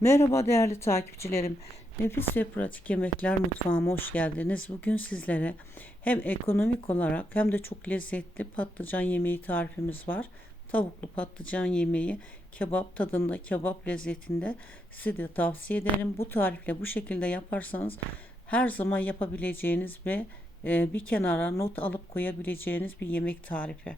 Merhaba değerli takipçilerim. Nefis ve pratik yemekler mutfağıma hoş geldiniz. Bugün sizlere hem ekonomik olarak hem de çok lezzetli patlıcan yemeği tarifimiz var. Tavuklu patlıcan yemeği kebap tadında, kebap lezzetinde size de tavsiye ederim. Bu tarifle bu şekilde yaparsanız her zaman yapabileceğiniz ve e, bir kenara not alıp koyabileceğiniz bir yemek tarifi.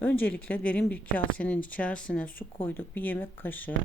Öncelikle derin bir kasenin içerisine su koyduk. Bir yemek kaşığı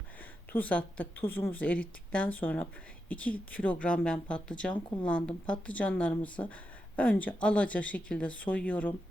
tuz attık. Tuzumuzu erittikten sonra 2 kilogram ben patlıcan kullandım. Patlıcanlarımızı önce alaca şekilde soyuyorum.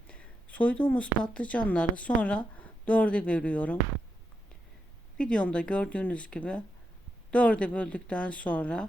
Soyduğumuz patlıcanları sonra dörde bölüyorum. Videomda gördüğünüz gibi dörde böldükten sonra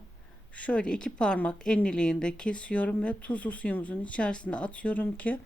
şöyle iki parmak enliliğinde kesiyorum ve tuzlu suyumuzun içerisine atıyorum ki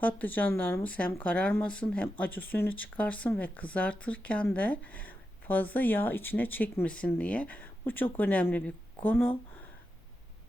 patlıcanlarımız hem kararmasın hem acı suyunu çıkarsın ve kızartırken de fazla yağ içine çekmesin diye. Bu çok önemli bir konu.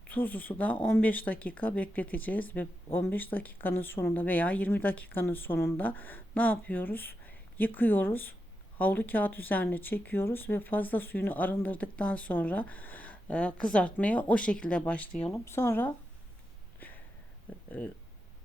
Tuzlu suda 15 dakika bekleteceğiz ve 15 dakikanın sonunda veya 20 dakikanın sonunda ne yapıyoruz? Yıkıyoruz. Havlu kağıt üzerine çekiyoruz ve fazla suyunu arındırdıktan sonra e, kızartmaya o şekilde başlayalım. Sonra e,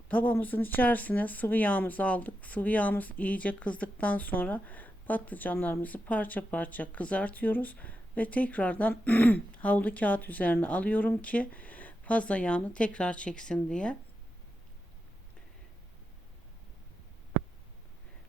tavamızın içerisine sıvı yağımızı aldık. Sıvı yağımız iyice kızdıktan sonra patlıcanlarımızı parça parça kızartıyoruz ve tekrardan havlu kağıt üzerine alıyorum ki fazla yağını tekrar çeksin diye.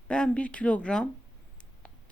Ben 1 kilogram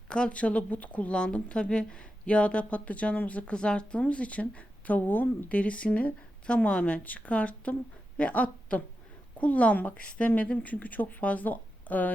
kalçalı but kullandım. Tabi yağda patlıcanımızı kızarttığımız için tavuğun derisini tamamen çıkarttım ve attım. Kullanmak istemedim çünkü çok fazla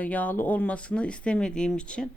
yağlı olmasını istemediğim için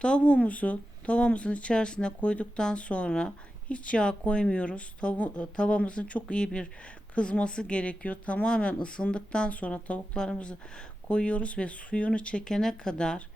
tavuğumuzu tavamızın içerisine koyduktan sonra hiç yağ koymuyoruz. Tavu, e, tavamızın çok iyi bir kızması gerekiyor. Tamamen ısındıktan sonra tavuklarımızı koyuyoruz ve suyunu çekene kadar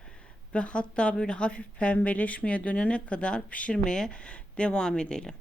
ve hatta böyle hafif pembeleşmeye dönene kadar pişirmeye devam edelim.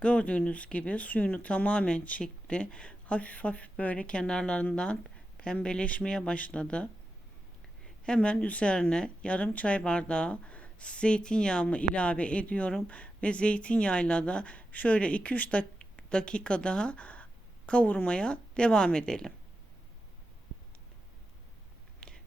Gördüğünüz gibi suyunu tamamen çekti. Hafif hafif böyle kenarlarından pembeleşmeye başladı. Hemen üzerine yarım çay bardağı zeytinyağımı ilave ediyorum ve zeytinyağıyla da şöyle 2-3 dakika daha kavurmaya devam edelim.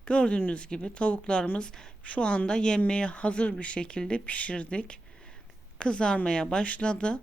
Gördüğünüz gibi tavuklarımız şu anda yenmeye hazır bir şekilde pişirdik. Kızarmaya başladı.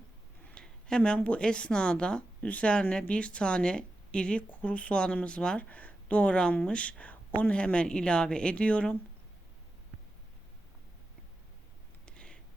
Hemen bu esnada üzerine bir tane iri kuru soğanımız var. Doğranmış. Onu hemen ilave ediyorum.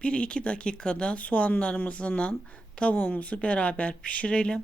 1-2 dakikada soğanlarımızla tavuğumuzu beraber pişirelim.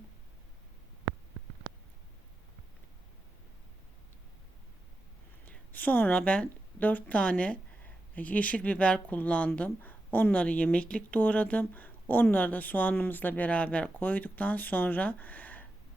Sonra ben 4 tane yeşil biber kullandım. Onları yemeklik doğradım. Onları da soğanımızla beraber koyduktan sonra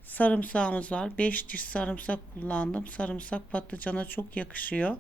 sarımsağımız var. 5 diş sarımsak kullandım. Sarımsak patlıcana çok yakışıyor.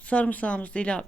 Sarımsağımızı ilave,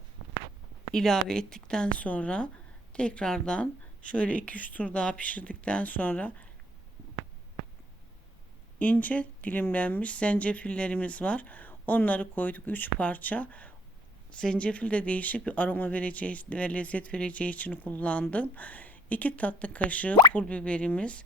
ilave ettikten sonra tekrardan şöyle 2-3 tur daha pişirdikten sonra ince dilimlenmiş zencefillerimiz var. Onları koyduk 3 parça. Zencefil de değişik bir aroma vereceği ve lezzet vereceği için kullandım. 2 tatlı kaşığı pul biberimiz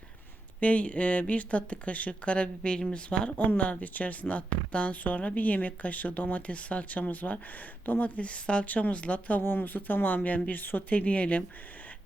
ve e, bir tatlı kaşığı karabiberimiz var. Onları da içerisine attıktan sonra bir yemek kaşığı domates salçamız var. Domates salçamızla tavuğumuzu tamamen bir soteleyelim.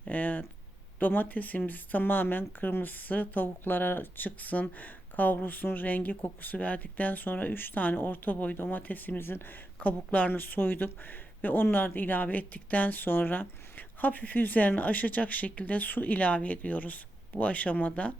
E, domatesimiz tamamen kırmızı tavuklara çıksın kavrulsun rengi kokusu verdikten sonra 3 tane orta boy domatesimizin kabuklarını soyduk ve onları da ilave ettikten sonra hafif üzerine aşacak şekilde su ilave ediyoruz bu aşamada.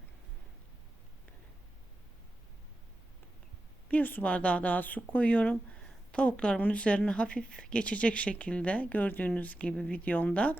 Bir su bardağı daha su koyuyorum. Tavuklarımın üzerine hafif geçecek şekilde gördüğünüz gibi videomda.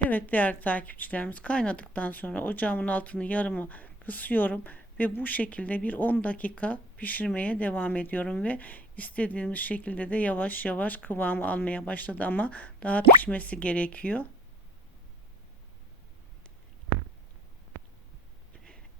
Evet değerli takipçilerimiz kaynadıktan sonra ocağımın altını yarımı kısıyorum ve bu şekilde bir 10 dakika pişirmeye devam ediyorum ve istediğimiz şekilde de yavaş yavaş kıvamı almaya başladı ama daha pişmesi gerekiyor.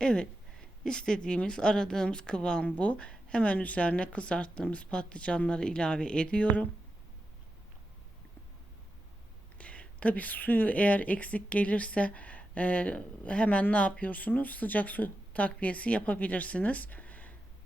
Evet istediğimiz aradığımız kıvam bu. Hemen üzerine kızarttığımız patlıcanları ilave ediyorum. Tabi suyu eğer eksik gelirse e, hemen ne yapıyorsunuz? Sıcak su takviyesi yapabilirsiniz.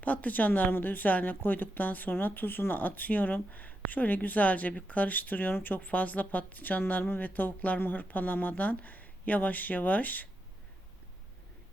Patlıcanlarımı da üzerine koyduktan sonra tuzunu atıyorum. Şöyle güzelce bir karıştırıyorum. Çok fazla patlıcanlarımı ve tavuklarımı hırpalamadan yavaş yavaş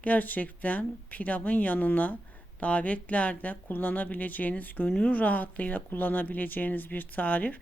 gerçekten pilavın yanına davetlerde kullanabileceğiniz, gönül rahatlığıyla kullanabileceğiniz bir tarif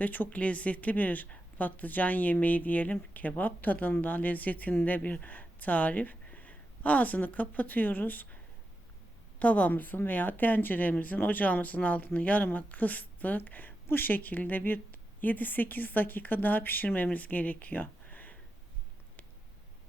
ve çok lezzetli bir patlıcan yemeği diyelim. Kebap tadında, lezzetinde bir tarif. Ağzını kapatıyoruz. Tavamızın veya tenceremizin ocağımızın altını yarıma kıstık. Bu şekilde bir 7-8 dakika daha pişirmemiz gerekiyor.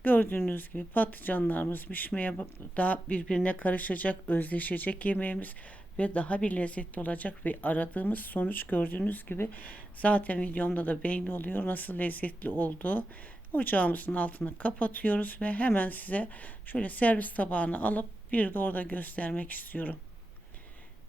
Gördüğünüz gibi patlıcanlarımız pişmeye daha birbirine karışacak, özleşecek yemeğimiz ve daha bir lezzetli olacak ve aradığımız sonuç gördüğünüz gibi zaten videomda da belli oluyor nasıl lezzetli olduğu. Ocağımızın altını kapatıyoruz ve hemen size şöyle servis tabağını alıp bir de orada göstermek istiyorum.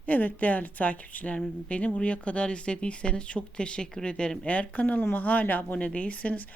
Evet değerli takipçilerim beni buraya kadar izlediyseniz çok teşekkür ederim. Eğer kanalıma hala abone değilseniz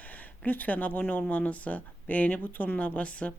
lütfen abone olmanızı, beğeni butonuna basıp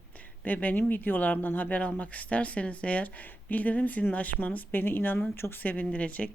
ve benim videolarımdan haber almak isterseniz eğer bildirim zilini açmanız beni inanın çok sevindirecek.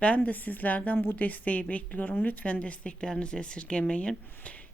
Ben de sizlerden bu desteği bekliyorum. Lütfen desteklerinizi esirgemeyin.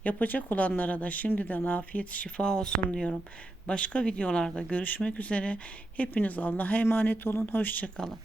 Yapacak olanlara da şimdiden afiyet şifa olsun diyorum. Başka videolarda görüşmek üzere. Hepiniz Allah'a emanet olun. Hoşçakalın.